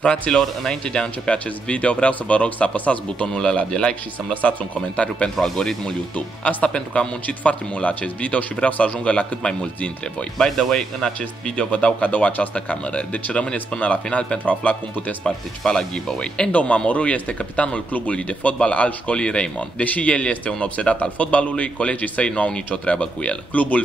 Fraților, înainte de a începe acest video, vreau să vă rog să apăsați butonul ăla de like și să-mi lăsați un comentariu pentru algoritmul YouTube. Asta pentru că am muncit foarte mult la acest video și vreau să ajungă la cât mai mulți dintre voi. By the way, în acest video vă dau cadou această cameră, deci rămâneți până la final pentru a afla cum puteți participa la giveaway. Endo Mamoru este capitanul clubului de fotbal al școlii Raymond. Deși el este un obsedat al fotbalului, colegii săi nu au nicio treabă cu el. Clubul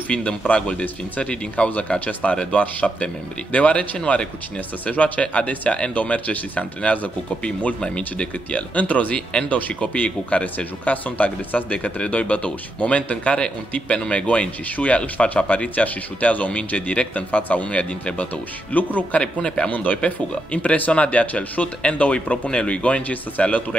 fiind în pragul desfințării din cauza că acesta are doar 7 membri. Deoarece nu are cu cine să se joace, adesea Endo merge și se antrenează cu copii mult mai mici decât el. Într-o zi, Endo și copiii cu care se juca sunt agresați de către doi bătăuși, moment în care un tip pe nume Goenji Shuya își face apariția și șutează o minge direct în fața unuia dintre bătăuși, lucru care pune pe amândoi pe fugă. Impresionat de acel șut, Endo îi propune lui Goenji să se alăture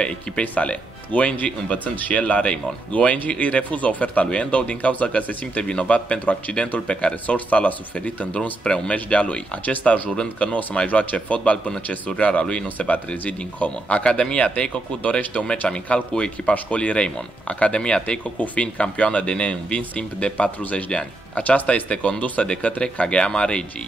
echipei sale. Goenji învățând și el la Raymond. Goenji îi refuză oferta lui Endo din cauza că se simte vinovat pentru accidentul pe care Sorsal l-a suferit în drum spre un meci de-a lui, acesta jurând că nu o să mai joace fotbal până ce surioara lui nu se va trezi din comă. Academia Teikoku dorește un meci amical cu echipa școlii Raymond, Academia Teikoku fiind campioană de neînvins timp de 40 de ani. Aceasta este condusă de către Kageyama Reiji,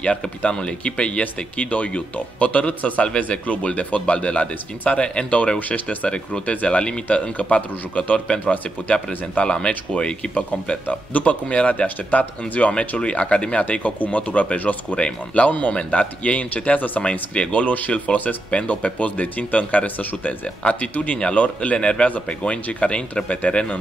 iar capitanul echipei este Kido Yuto. Hotărât să salveze clubul de fotbal de la desfințare, Endo reușește să recruteze la limită încă 4 jucători pentru a se putea prezenta la meci cu o echipă completă. După cum era de așteptat, în ziua meciului, Academia Teikoku mătură pe jos cu Raymond. La un moment dat, ei încetează să mai înscrie goluri și îl folosesc pe Endo pe post de țintă în care să șuteze. Atitudinea lor îl enervează pe Goenji care intră pe teren în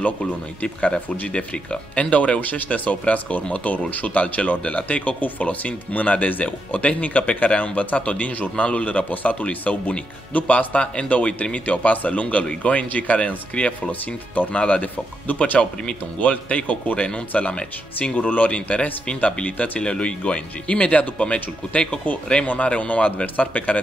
locul unui tip care a fugit de frică. Endo reușește să oprească următorul următorul șut al celor de la Teikoku folosind mâna de zeu, o tehnică pe care a învățat-o din jurnalul răposatului său bunic. După asta, Endo îi trimite o pasă lungă lui Goenji care înscrie folosind tornada de foc. După ce au primit un gol, Teikoku renunță la meci, singurul lor interes fiind abilitățile lui Goenji. Imediat după meciul cu Teikoku, Raymond are un nou adversar pe care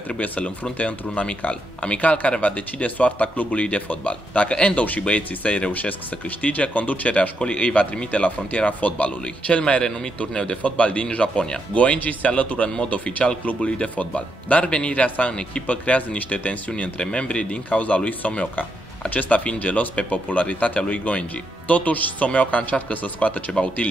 trebuie să-l înfrunte într-un amical. Amical care va decide soarta clubului de fotbal. Dacă Endo și băieții săi reușesc să câștige, conducerea școlii îi va trimite la frontiera fotbalului. Cel mai renumit turneu de fotbal din Japonia. Goenji se alătură în mod oficial clubului de fotbal, dar venirea sa în echipă creează niște tensiuni între membrii din cauza lui Somioka acesta fiind gelos pe popularitatea lui Goenji. Totuși, Somioka încearcă să scoată ceva util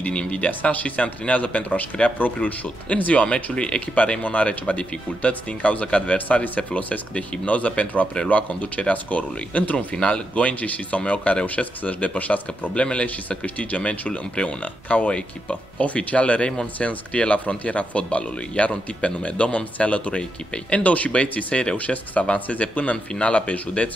din invidia sa și se antrenează pentru a-și crea propriul șut. În ziua meciului, echipa Raymond are ceva dificultăți din cauza că adversarii se folosesc de hipnoză pentru a prelua conducerea scorului. Într-un final, Goenji și Somioka reușesc să-și depășească problemele și să câștige meciul împreună, ca o echipă. Oficial, Raymond se înscrie la frontiera fotbalului, iar un tip pe nume Domon se alătură echipei. Endo și băieții săi reușesc să avanseze până în finala pe județ,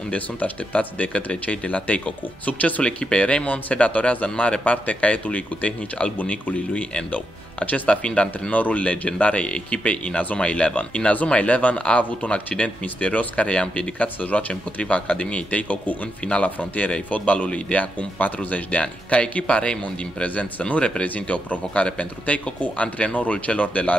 unde sunt așteptați de către cei de la Teikoku. Succesul echipei Raymond se datorează în mare parte caietului cu tehnici al bunicului lui Endo acesta fiind antrenorul legendarei echipei Inazuma Eleven. Inazuma Eleven a avut un accident misterios care i-a împiedicat să joace împotriva Academiei Teikoku în finala frontierei fotbalului de acum 40 de ani. Ca echipa Raymond din prezent să nu reprezinte o provocare pentru Teikoku, antrenorul celor de la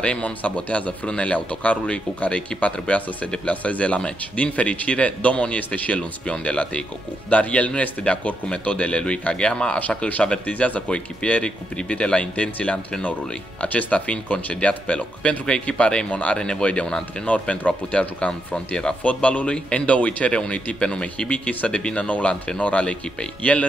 Raymond sabotează frânele autocarului cu care echipa trebuia să se deplaseze la meci. Din fericire, Domon este și el un spion de la Teikoku, dar el nu este de acord cu metodele lui Kageyama, așa că își avertizează cu echipierii cu privire la intențiile antrenorului acesta fiind concediat pe loc. Pentru că echipa Raymond are nevoie de un antrenor pentru a putea juca în frontiera fotbalului, Endo îi cere unui tip pe nume Hibiki să devină noul antrenor al echipei. El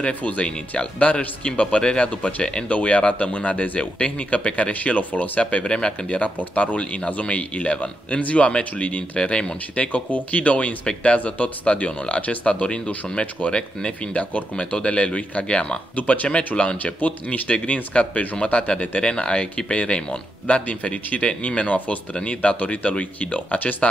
refuză inițial, dar își schimbă părerea după ce Endo îi arată mâna de zeu, tehnică pe care și el o folosea pe vremea când era portarul Inazumei Eleven. În ziua meciului dintre Raymond și Teikoku, Kido inspectează tot stadionul, acesta dorindu-și un meci corect, nefiind de acord cu metodele lui Kageyama. După ce meciul a început, niște grini scad pe jumătatea de teren a echipei echipei Raymond, dar din fericire nimeni nu a fost rănit datorită lui Kido, acesta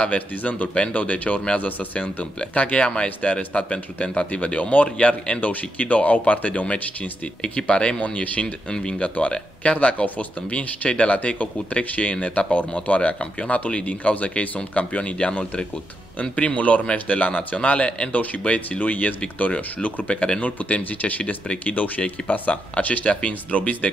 avertizându-l pe Endo de ce urmează să se întâmple. Kageyama este arestat pentru tentativă de omor, iar Endo și Kido au parte de un meci cinstit, echipa Raymond ieșind învingătoare. Chiar dacă au fost învinși, cei de la Teikoku trec și ei în etapa următoare a campionatului din cauza că ei sunt campionii de anul trecut. În primul lor meci de la naționale, Endo și băieții lui ies victorioși, lucru pe care nu-l putem zice și despre Kido și echipa sa, aceștia fiind zdrobiți de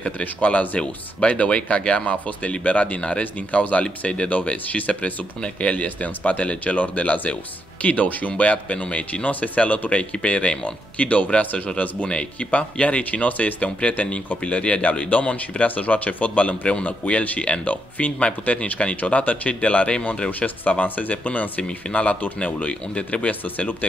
către școala Zeus. By the way, Kageyama a fost eliberat din arest din cauza lipsei de dovezi și se presupune că el este în spatele celor de la Zeus. Kido și un băiat pe nume Echinose se alătură echipei Raymond. Kido vrea să-și răzbune echipa, iar Echinose este un prieten din copilărie de-a lui Domon și vrea să joace fotbal împreună cu el și Endo. Fiind mai puternici ca niciodată, cei de la Raymond reușesc să avanseze până în semifinala turneului, unde trebuie să se lupte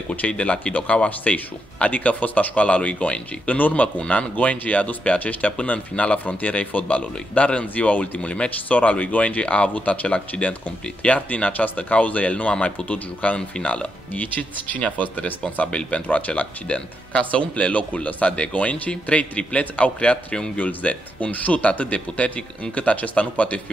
cu cei de la Kidokawa Seishu, adică fosta școala lui Goenji. În urmă cu un an, Goenji i-a dus pe aceștia până în finala frontierei fotbalului, dar în ziua ultimului meci, sora lui Goenji a avut acel accident cumplit, iar din această cauză el nu a mai putut juca în finală. Ghiciți cine a fost responsabil pentru acel accident? Ca să umple locul lăsat de Goenji, trei tripleți au creat triunghiul Z, un șut atât de puternic încât acesta nu poate fi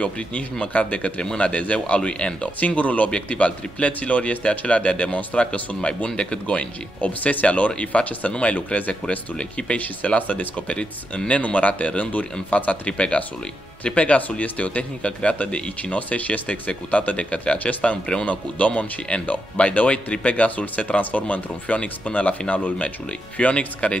oprit nici măcar de către mâna de zeu a lui Endo. Singurul obiectiv al tripleților este acela de a demonstra că sunt mai buni decât Goenji. Obsesia lor îi face să nu mai lucreze cu restul echipei și se lasă descoperiți în nenumărate rânduri în fața Tripegasului. Tripegasul este o tehnică creată de Ichinose și este executată de către acesta împreună cu Domon și Endo. By the way, Tripegasul se transformă într-un Phoenix până la finalul meciului. Phoenix care îi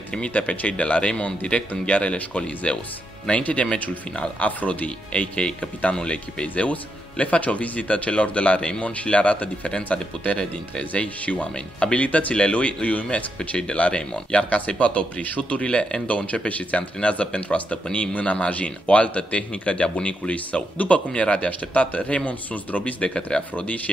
trimite pe cei de la Raymond direct în ghearele școlii Zeus. Înainte de meciul final, Aphrodite, a.k.a. capitanul echipei Zeus, le face o vizită celor de la Raymond și le arată diferența de putere dintre zei și oameni. Abilitățile lui îi uimesc pe cei de la Raymond, iar ca să-i poată opri șuturile, Endo începe și se antrenează pentru a stăpâni mâna Majin, o altă tehnică de-a bunicului său. După cum era de așteptat, Raymond sunt zdrobiți de către Afrodit și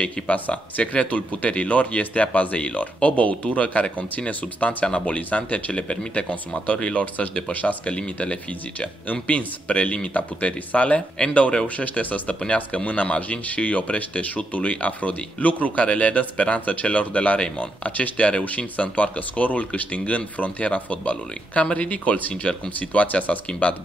echipa sa. Secretul puterii lor este apa zeilor, o băutură care conține substanțe anabolizante ce le permite consumatorilor să-și depășească limitele fizice. Împins spre limita puterii sale, Endo reușește să stăpânească mâna Majin și îi oprește șutul lui Afrodi, lucru care le dă speranță celor de la Raymond, aceștia reușind să întoarcă scorul câștigând frontiera fotbalului. Cam ridicol sincer cum situația s-a schimbat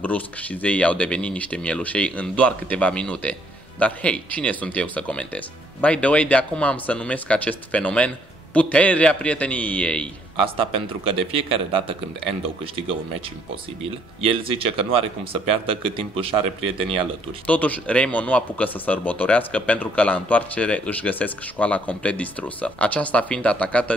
brusc și zeii au devenit niște mielușei în doar câteva minute. Dar hei, cine sunt eu să comentez? By the way, de acum am să numesc acest fenomen Puterea prieteniei. Asta pentru că de fiecare dată când Endo câștigă un meci imposibil, el zice că nu are cum să piardă cât timp își are prietenii alături. Totuși, Raymond nu apucă să sărbătorească pentru că la întoarcere își găsesc școala complet distrusă, aceasta fiind atacată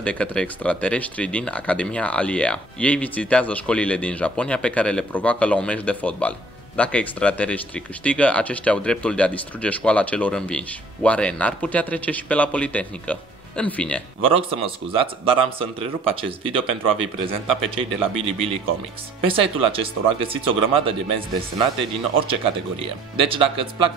de către extraterestri din Academia Aliea. Ei vizitează școlile din Japonia pe care le provoacă la un meci de fotbal. Dacă extraterestrii câștigă, aceștia au dreptul de a distruge școala celor învinși. Oare n-ar putea trece și pe la Politehnică? În fine, vă rog să mă scuzați, dar am să întrerup acest video pentru a vi prezenta pe cei de la Bilibili Comics. Pe site-ul acestora găsiți o grămadă de benzi desenate din orice categorie. Deci dacă îți plac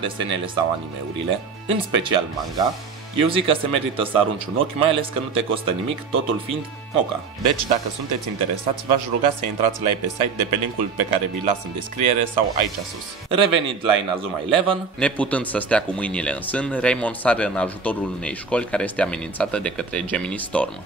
desenele sau animeurile, în special manga, eu zic că se merită să arunci un ochi, mai ales că nu te costă nimic, totul fiind moca. Deci, dacă sunteți interesați, v-aș ruga să intrați la ei pe site de pe linkul pe care vi-l las în descriere sau aici sus. Revenind la Inazuma Eleven, neputând să stea cu mâinile în sân, Raymond sare în ajutorul unei școli care este amenințată de către Gemini Storm,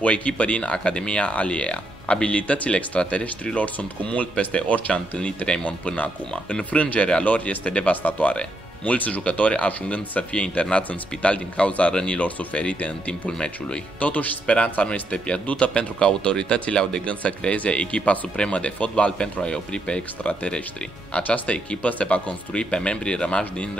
o echipă din Academia Aliea. Abilitățile extraterestrilor sunt cu mult peste orice a întâlnit Raymond până acum. Înfrângerea lor este devastatoare mulți jucători ajungând să fie internați în spital din cauza rănilor suferite în timpul meciului. Totuși, speranța nu este pierdută pentru că autoritățile au de gând să creeze echipa supremă de fotbal pentru a-i opri pe extraterestri. Această echipă se va construi pe membrii rămași din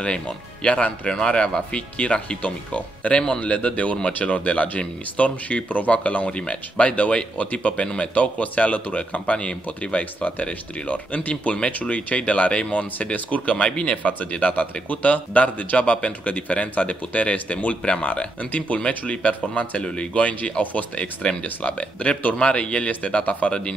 Raymond, iar antrenoarea va fi Kira Hitomiko. Raymond le dă de urmă celor de la Gemini Storm și îi provoacă la un rematch. By the way, o tipă pe nume Toko se alătură campaniei împotriva extraterestrilor. În timpul meciului, cei de la Raymond se descurcă mai bine față de data trecută trecută, dar degeaba pentru că diferența de putere este mult prea mare. În timpul meciului, performanțele lui Goenji au fost extrem de slabe. Drept urmare, el este dat afară din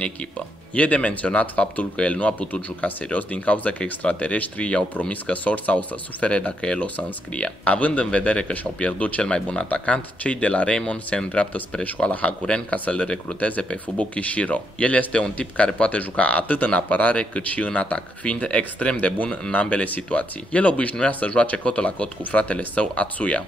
echipă. E de menționat faptul că el nu a putut juca serios din cauza că extraterestrii i-au promis că sorsa o să sufere dacă el o să înscrie. Având în vedere că și-au pierdut cel mai bun atacant, cei de la Raymond se îndreaptă spre școala Hakuren ca să-l recruteze pe Fubuki Shiro. El este un tip care poate juca atât în apărare cât și în atac, fiind extrem de bun în ambele situații. El obișnuia să joace cot la cot cu fratele său Atsuya,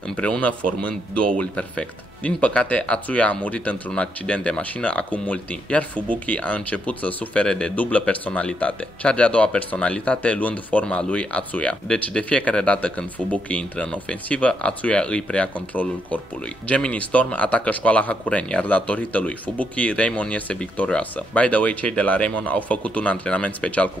împreună formând duoul perfect. Din păcate, Atsuya a murit într-un accident de mașină acum mult timp, iar Fubuki a început să sufere de dublă personalitate, cea de-a doua personalitate luând forma lui Atsuya. Deci de fiecare dată când Fubuki intră în ofensivă, Atsuya îi preia controlul corpului. Gemini Storm atacă școala Hakuren, iar datorită lui Fubuki, Raymond iese victorioasă. By the way, cei de la Raymond au făcut un antrenament special cu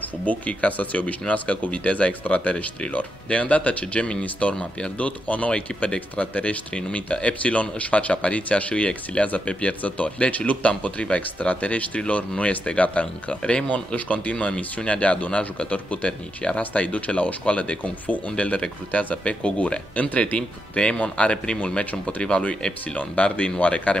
Fubuki ca să se obișnuiască cu viteza extraterestrilor. De îndată ce Gemini Storm a pierdut, o nouă echipă de extraterestri numită Epsilon își face apariția și îi exilează pe pierzători. Deci lupta împotriva extraterestrilor nu este gata încă. Raymond își continuă misiunea de a aduna jucători puternici, iar asta îi duce la o școală de Kung Fu unde îl recrutează pe Kogure. Între timp, Raymond are primul meci împotriva lui Epsilon, dar din oarecare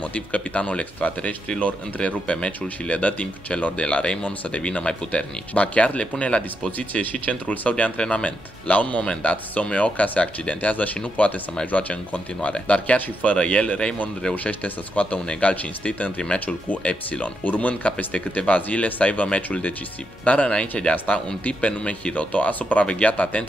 motiv capitanul extraterestrilor întrerupe meciul și le dă timp celor de la Raymond să devină mai puternici. Ba chiar le pune la dispoziție și centrul său de antrenament. La un moment dat, Somioka se accidentează și nu poate să mai joace în continuare. Dar chiar și fără el, Raymond reușește să scoată un egal cinstit în meciul cu Epsilon, urmând ca peste câteva zile să aibă meciul decisiv. Dar înainte de asta, un tip pe nume Hiroto a supravegheat atent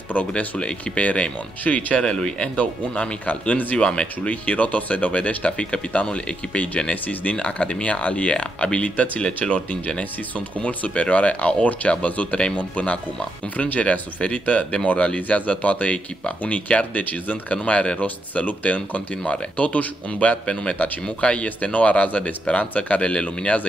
progresul echipei Raymond și îi cere lui Endo un amical. În ziua meciului, Hiroto se dovedește a fi capitanul echipei Genesis din Academia Aliea. Abilitățile celor din Genesis sunt cu mult superioare a orice a văzut Raymond până acum. Înfrângerea suferită demoralizează toată echipa, unii chiar decizând că nu mai are rost să lupte în continuare. Totuși, un băiat pe nume Tachimuka este noua rază de speranță care le luminează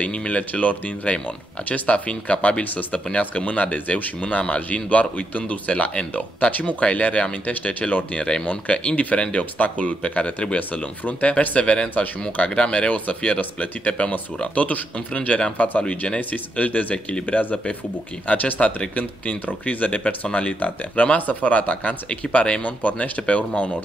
inimile celor din Raymond, acesta fiind capabil să stăpânească mâna de zeu și mâna Majin doar uitându-se la Endo. Tachimuka le reamintește celor din Raymond că, indiferent de obstacolul pe care trebuie să-l înfrunte, perseverența și munca grea mereu o să fie răsplătite pe măsură. Totuși, înfrângerea în fața lui Genesis îl dezechilibrează pe Fubuki, acesta trecând printr-o criză de personalitate. Rămasă fără atacanți, echipa Raymond pornește pe urma unor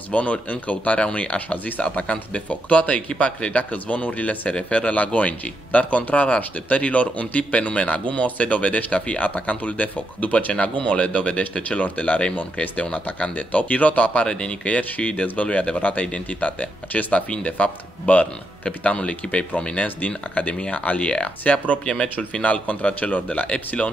zvonuri în căutarea unui așa zis atacant de foc. Toată echipa credea că zvonurile se referă la Goenji, dar contrar așteptărilor, un tip pe nume Nagumo se dovedește a fi atacantul de foc. După ce Nagumo le dovedește celor de la Raymond că este un atacant de top, Hiroto apare de nicăieri și îi dezvăluie adevărata identitate, acesta fiind de fapt Burn, capitanul echipei prominenți din Academia Aliea. Se apropie meciul final contra celor de la Epsilon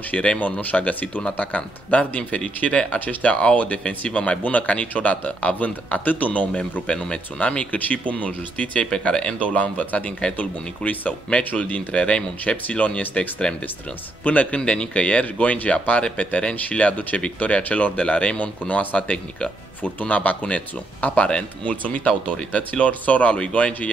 și Raymond nu și-a găsit un atacant. Dar din fericire, aceștia au o defensivă mai bună ca niciodată, având atât un nou membru pe nume Tsunami, cât și pumnul justiției pe care Endo l-a învățat din caietul bunicului său. Meciul dintre Raymond și Epsilon este extrem de strâns. Până când de nicăieri, Goenji apare pe teren și le aduce victoria celor de la Raymond cu noua sa tehnică, Furtuna Bakunetsu. Aparent, mulțumit autorităților, sora lui Goenji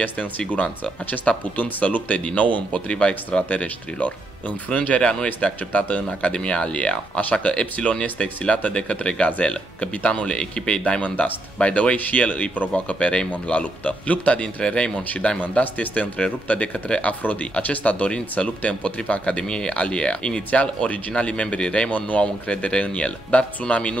este în siguranță, acesta putând să lupte din nou împotriva extraterestrilor. Înfrângerea nu este acceptată în Academia Alia, așa că Epsilon este exilată de către Gazel, capitanul echipei Diamond Dust. By the way, și el îi provoacă pe Raymond la luptă. Lupta dintre Raymond și Diamond Dust este întreruptă de către Afrodi, acesta dorind să lupte împotriva Academiei Alia. Inițial, originalii membrii Raymond nu au încredere în el, dar Tsunami nu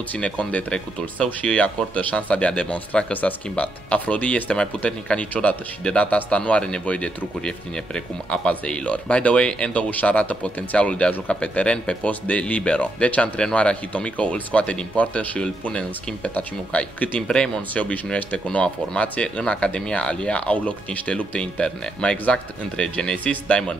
ține cont de trecutul său și îi acordă șansa de a demonstra că s-a schimbat. Afrodi este mai puternic ca niciodată și de data asta nu are nevoie de trucuri ieftine precum apa zeilor. By the way, Endo își arată potențialul de a juca pe teren pe post de libero. Deci antrenoarea Hitomiko îl scoate din poartă și îl pune în schimb pe Tachimukai. Cât timp Raymond se obișnuiește cu noua formație, în Academia Alia au loc niște lupte interne. Mai exact, între Genesis, Diamond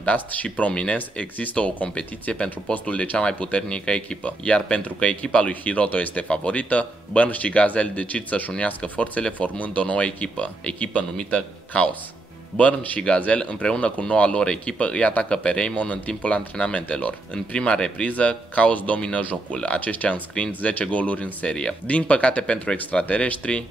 Dust și Prominence există o competiție pentru postul de cea mai puternică echipă. Iar pentru că echipa lui Hiroto este favorită, Burn și Gazel decid să-și unească forțele formând o nouă echipă, echipă numită Chaos. Burn și Gazel, împreună cu noua lor echipă, îi atacă pe Raymond în timpul antrenamentelor. În prima repriză, Chaos domină jocul, aceștia înscriind 10 goluri în serie. Din păcate pentru extraterestri,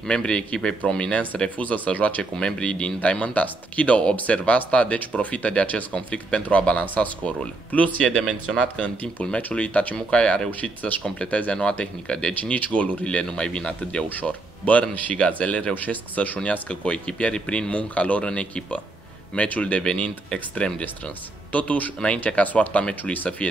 membrii echipei Prominence refuză să joace cu membrii din Diamond Dust. Kido observă asta, deci profită de acest conflict pentru a balansa scorul. Plus, e de menționat că în timpul meciului Tachimukai a reușit să-și completeze noua tehnică, deci nici golurile nu mai vin atât de ușor. Burn și Gazele reușesc să-și unească coechipierii prin munca lor în echipă, meciul devenind extrem de strâns. Totuși, înainte ca soarta meciului să fie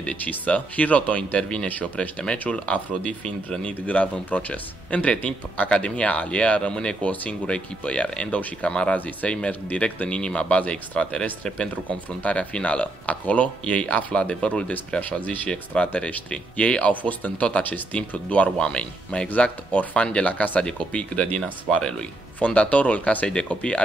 decisă, Hiroto intervine și oprește meciul, Afrodi fiind rănit grav în proces. Între timp, Academia Alia rămâne cu o singură echipă, iar Endo și camarazii săi merg direct în inima bazei extraterestre pentru confruntarea finală. Acolo, ei află adevărul despre așa zis și extraterestri. Ei au fost în tot acest timp doar oameni, mai exact orfani de la casa de copii Grădina Soarelui. Fondatorul casei de copii a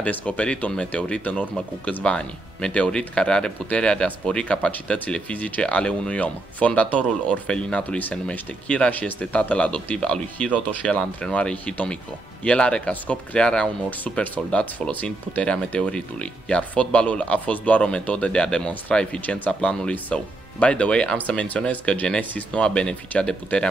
descoperit un meteorit în urmă cu câțiva ani, meteorit care are puterea de a spori capacitățile fizice ale unui om. Fondatorul orfelinatului se numește Kira și este tatăl adoptiv al lui Hiroto și al antrenoarei Hitomiko. El are ca scop crearea unor super soldați folosind puterea meteoritului, iar fotbalul a fost doar o metodă de a demonstra eficiența planului său. By the way, am să menționez că Genesis nu a beneficiat de puterea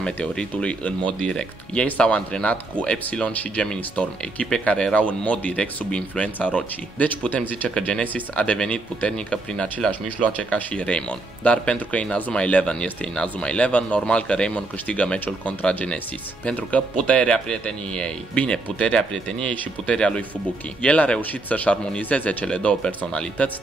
meteoritului în mod direct. Ei s-au antrenat cu Epsilon și Gemini Storm, echipe care erau în mod direct sub influența rocii. Deci putem zice că Genesis a devenit puternică prin aceleași mijloace ca și Raymond. Dar pentru că Inazuma 11 este Inazuma 11, normal că Raymond câștigă meciul contra Genesis. Pentru că puterea prieteniei. Bine, puterea prieteniei și puterea lui Fubuki. El a reușit să-și armonizeze cele două personalități,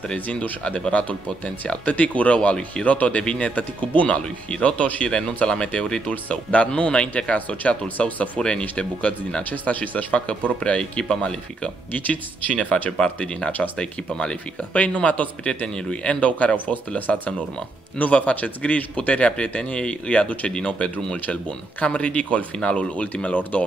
trezindu-și adevăratul potențial. Tăticul rău al lui Hiroto devine tăticul bun al lui Hiroto și renunță la meteoritul său, dar nu înainte ca asociatul său să fure niște bucăți din acesta și să-și facă propria echipă malefică. Ghiciți cine face parte din această echipă malefică? Păi numai toți prietenii lui Endo care au fost lăsați în urmă. Nu vă faceți griji, puterea prieteniei îi aduce din nou pe drumul cel bun. Cam ridicol finalul ultimelor două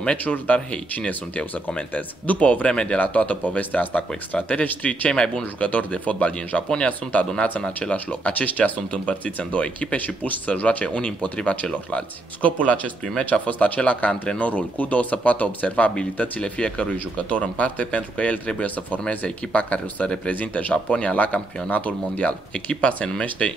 meciuri, dar hei, cine sunt eu să comentez? După o vreme de la toată povestea asta cu extraterestri, cei mai buni jucători de fotbal din Japonia sunt adunați în același loc. Aceștia sunt împărțiți în două echipe și puși să joace unii împotriva celorlalți. Scopul acestui meci a fost acela ca antrenorul Kudo să poată observa abilitățile fiecărui jucător în parte pentru că el trebuie să formeze echipa care o să reprezinte Japonia la campionatul mondial. Echipa se numește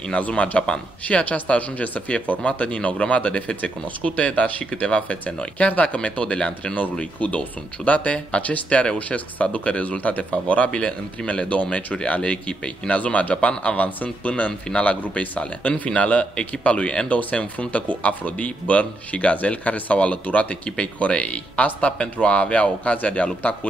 Inazuma Japan și aceasta ajunge să fie formată din o grămadă de fețe cunoscute, dar și câteva fețe noi. Chiar dacă metodele antrenorului Kudo sunt ciudate, acestea reușesc să aducă rezultate favorabile în primele două meciuri ale echipei, Inazuma Japan avansând până în finala grupei sale. În finală, echipa lui Endo se înfruntă cu Afrodi, Burn și Gazel care s-au alăturat echipei Coreei. Asta pentru a avea ocazia de a lupta cu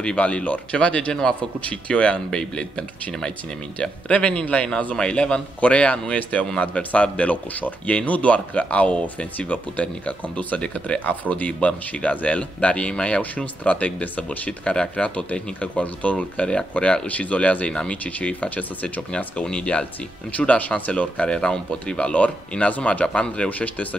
rivalii lor. Ceva de genul a făcut și Kyoya în Beyblade, pentru cine mai ține minte. Revenind la Inazuma 11, Coreea nu este un adversar deloc ușor. Ei nu doar că au o ofensivă puternică condusă de către Afrodi, Burn și Gazel, dar ei mai au și un strateg de săvârșit care a creat o tehnică cu ajutorul căreia Corea își izolează inamicii și îi face să se ciocnească unii de alții. În ciuda șanselor care erau împotriva lor, Inazuma Japan reușește să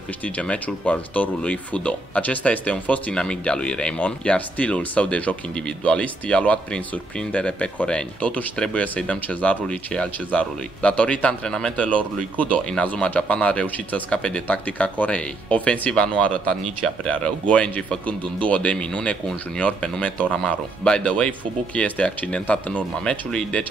câștige meciul cu ajutorul lui Fudo. Acesta este un fost inamic de-a lui Raymond, iar stilul său de joc individualist i-a luat prin surprindere pe coreeni. Totuși trebuie să-i dăm cezarului cei al cezarului. Datorită antrenamentelor lui Kudo, Inazuma Japan a reușit să scape de tactica Coreei. Ofensiva nu a arătat nici ea prea rău, Goenji făcând un duo de minune cu un junior pe nume Toramaru. By the way, Fubuki este accidentat în urma meciului, deci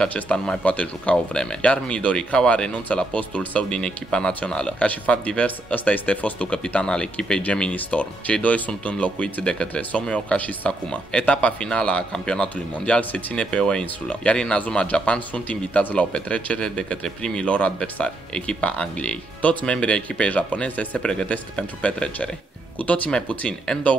acesta nu mai poate juca o vreme. Iar Midorikawa renunță la postul său din echipa națională. Ca și fapt divers, ăsta este fostul capitan al echipei Gemini Storm. Cei doi sunt înlocuiți de către Somioka și Sakuma. Etapa finală a campionatului mondial se ține pe o insulă, iar în Azuma Japan sunt invitați la o petrecere de către primii lor adversari, echipa Angliei. Toți membrii echipei japoneze se pregătesc pentru petrecere cu toții mai puțin, Endo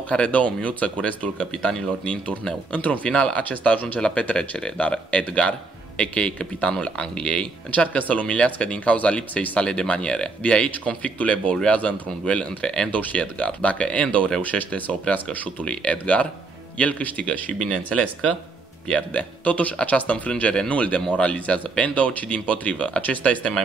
care dă o miuță cu restul capitanilor din turneu. Într-un final, acesta ajunge la petrecere, dar Edgar, a.k.a. capitanul Angliei, încearcă să-l umilească din cauza lipsei sale de maniere. De aici, conflictul evoluează într-un duel între Endo și Edgar. Dacă Endo reușește să oprească șutul lui Edgar, el câștigă și bineînțeles că pierde. Totuși, această înfrângere nu îl demoralizează pe Endo, ci din potrivă. Acesta este mai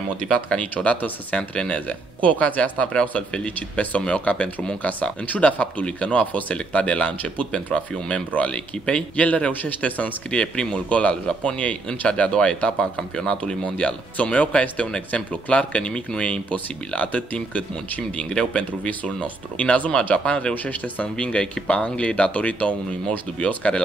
motivat ca niciodată să se antreneze. Cu ocazia asta vreau să-l felicit pe Someoka pentru munca sa. În ciuda faptului că nu a fost selectat de la început pentru a fi un membru al echipei, el reușește să înscrie primul gol al Japoniei în cea de-a doua etapă a campionatului mondial. Someoka este un exemplu clar că nimic nu e imposibil, atât timp cât muncim din greu pentru visul nostru. Inazuma Japan reușește să învingă echipa Angliei datorită unui moș dubios care îl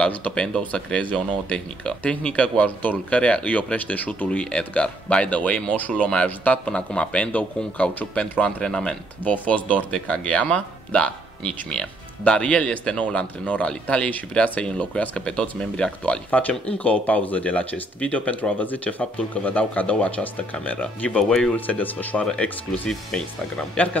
ajută pe Endo să creeze o nouă tehnică. Tehnică cu ajutorul căreia îi oprește șutul lui Edgar. By the way, moșul l-a mai ajutat până acum pe Endo cu un cauciuc pentru antrenament. V-a fost dor de Kageyama? Da, nici mie dar el este noul antrenor al Italiei și vrea să îi înlocuiască pe toți membrii actuali. Facem încă o pauză de la acest video pentru a vă zice faptul că vă dau cadou această cameră. Giveaway-ul se desfășoară exclusiv pe Instagram, iar ca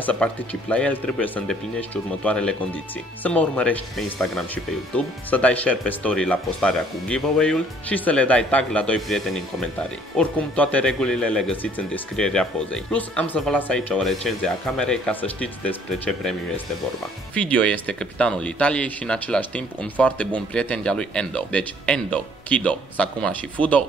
să participi la el trebuie să îndeplinești următoarele condiții. Să mă urmărești pe Instagram și pe YouTube, să dai share pe story la postarea cu giveaway-ul și să le dai tag la doi prieteni în comentarii. Oricum, toate regulile le găsiți în descrierea pozei. Plus, am să vă las aici o recenzie a camerei ca să știți despre ce premiu este vorba. Video este capitanul Italiei și în același timp un foarte bun prieten de-a lui Endo. Deci Endo, Kido, Sakuma și Fudo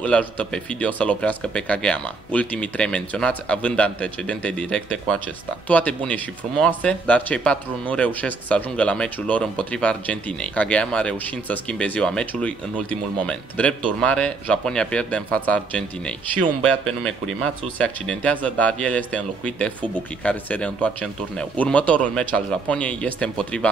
îl ajută pe Fidio să-l oprească pe Kageyama, ultimii trei menționați având antecedente directe cu acesta. Toate bune și frumoase, dar cei patru nu reușesc să ajungă la meciul lor împotriva Argentinei, Kageyama reușind să schimbe ziua meciului în ultimul moment. Drept urmare, Japonia pierde în fața Argentinei și un băiat pe nume Kurimatsu se accidentează, dar el este înlocuit de Fubuki, care se reîntoarce în turneu. Următorul meci al Japoniei este împotriva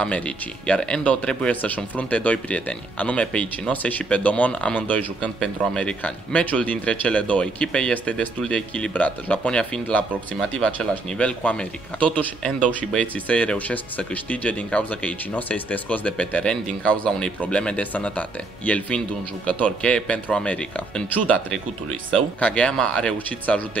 Americii, iar Endo trebuie să-și înfrunte doi prieteni, anume pe Ichinose și pe Domon Am amândoi jucând pentru americani. Meciul dintre cele două echipe este destul de echilibrat, Japonia fiind la aproximativ același nivel cu America. Totuși, Endo și băieții săi reușesc să câștige din cauza că Ichinose este scos de pe teren din cauza unei probleme de sănătate, el fiind un jucător cheie pentru America. În ciuda trecutului său, Kageyama a reușit să ajute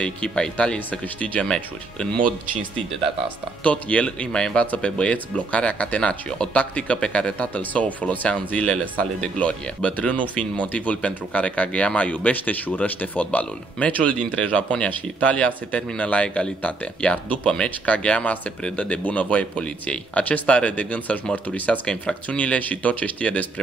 echipa Italiei să câștige meciuri, în mod cinstit de data asta. Tot el îi mai învață pe băieți blocarea catenaccio, o tactică pe care tatăl său o folosea în zilele sale de glorie, bătrânul fiind motivul pentru care Kageyama iubește și urăște fotbalul. Meciul dintre Japonia și Italia se termină la egalitate, iar după meci Kageyama se predă de bunăvoie poliției. Acesta are de gând să-și mărturisească infracțiunile și tot ce știe despre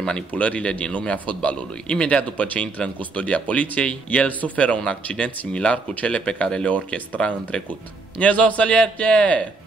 manipulările din lumea fotbalului. Imediat după ce intră în custodia poliției, el suferă un accident similar cu cele pe care le orchestra în trecut. Dumnezeu să-l ierte!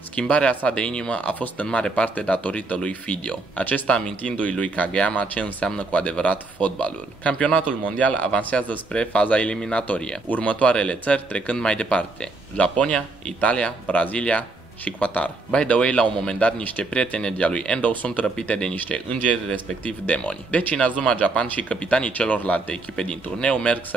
Schimbarea sa de inimă a fost în mare parte datorită lui Fidio, acesta amintindu-i lui Kageyama ce înseamnă cu adevărat fotbalul. Campionatul mondial avansează spre faza eliminatorie, următoarele țări trecând mai departe, Japonia, Italia, Brazilia, și Qatar. By the way, la un moment dat, niște prieteni de lui Endo sunt răpite de niște îngeri, respectiv demoni. Deci Inazuma Japan și capitanii celorlalte echipe din turneu merg să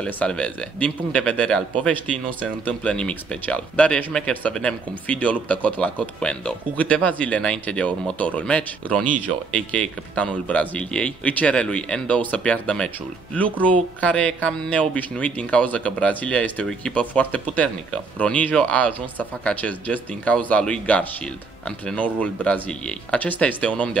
le salveze. Din punct de vedere al poveștii, nu se întâmplă nimic special, dar e șmecher să vedem cum Fidio luptă cot la cot cu Endo. Cu câteva zile înainte de următorul match, Ronijo, a.k.a. capitanul Braziliei, îi cere lui Endo să piardă meciul. Lucru care e cam neobișnuit din cauza că Brazilia este o echipă foarte puternică. Ronijo a ajuns să facă acest gest din cauza lui lui Garfield, antrenorul Braziliei. Acesta este un om de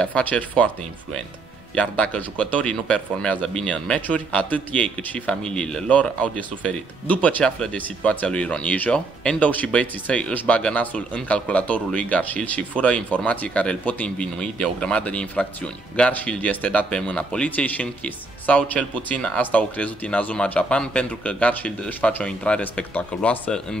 afaceri foarte influent iar dacă jucătorii nu performează bine în meciuri, atât ei cât și familiile lor au de suferit. După ce află de situația lui Ronijo, Endo și băieții săi își bagă nasul în calculatorul lui Garfield și fură informații care îl pot învinui de o grămadă de infracțiuni. Garfield este dat pe mâna poliției și închis sau cel puțin asta au crezut Inazuma Japan pentru că Garfield își face o intrare spectaculoasă în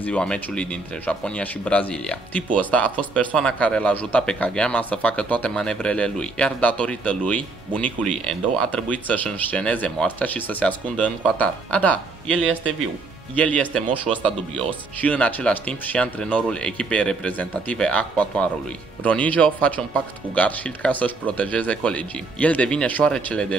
ziua meciului dintre Japonia și Brazilia. Tipul ăsta a fost persoana care l-a ajutat pe Kageyama să facă toate manevrele lui, iar datorită lui, bunicului Endo a trebuit să-și însceneze moartea și să se ascundă în Qatar. A da, el este viu, el este moșul ăsta dubios și în același timp și antrenorul echipei reprezentative a Quatoarului. Ronijo face un pact cu Garfield ca să-și protejeze colegii. El devine șoarecele de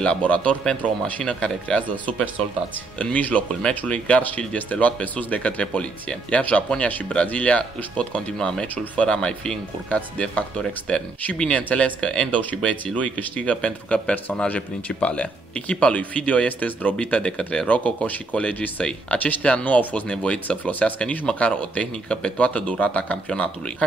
laborator pentru o mașină care creează super soldați. În mijlocul meciului, Garfield este luat pe sus de către poliție, iar Japonia și Brazilia își pot continua meciul fără a mai fi încurcați de factori externi. Și bineînțeles că Endo și băieții lui câștigă pentru că personaje principale. Echipa lui Fidio este zdrobită de către Rococo și colegii săi. Aceștia nu au fost nevoiți să folosească nici măcar o tehnică pe toată durata campionatului. Ca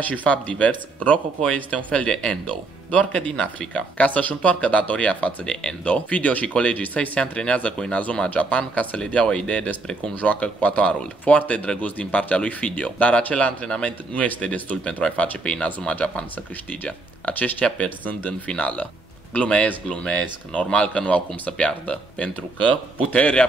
și fapt divers, Rococo este un fel de endo, doar că din Africa. Ca să-și întoarcă datoria față de Endo, Fidio și colegii săi se antrenează cu Inazuma Japan ca să le dea o idee despre cum joacă Quatoarul. Foarte drăguț din partea lui Fidio, dar acel antrenament nu este destul pentru a-i face pe Inazuma Japan să câștige, aceștia pierzând în finală. Glumesc, glumesc, normal că nu au cum să piardă, pentru că puterea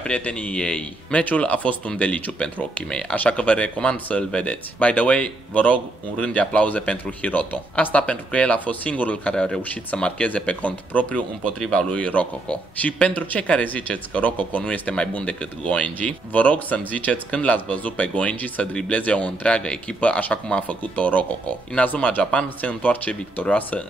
prieteniei. Meciul a fost un deliciu pentru ochii mei, așa că vă recomand să îl vedeți. By the way, vă rog un rând de aplauze pentru Hiroto. Asta pentru că el a fost singurul care a reușit să marcheze pe cont propriu împotriva lui Rococo. Și pentru cei care ziceți că Rococo nu este mai bun decât Goenji, vă rog să-mi ziceți când l-ați văzut pe Goenji să dribleze o întreagă echipă așa cum a făcut-o Rococo. Inazuma Japan se întoarce victorioasă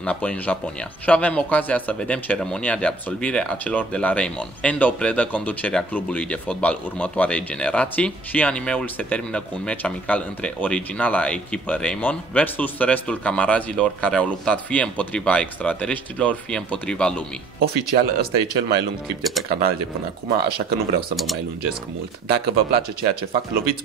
înapoi în Japonia. Și avem ocazia să vedem ceremonia de absolvire a celor de la Raymond. Endo predă conducerea clubului de fotbal următoarei generații și animeul se termină cu un meci amical între originala echipă Raymond versus restul camarazilor care au luptat fie împotriva extraterestrilor, fie împotriva lumii. Oficial, ăsta e cel mai lung clip de pe canal de până acum, așa că nu vreau să mă mai lungesc mult. Dacă vă place ceea ce fac, loviți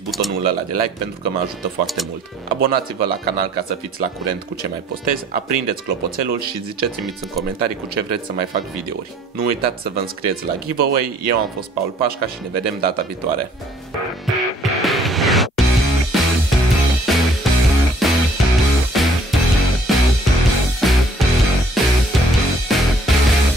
butonul ăla de like pentru că mă ajută foarte mult. Abonați-vă la canal ca să fiți la curent cu ce mai postez, aprindeți clopoțelul și ziceți-mi în comentarii cu ce vreți să mai fac videouri. Nu uitați să vă înscrieți la giveaway, eu am fost Paul Pașca și ne vedem data viitoare.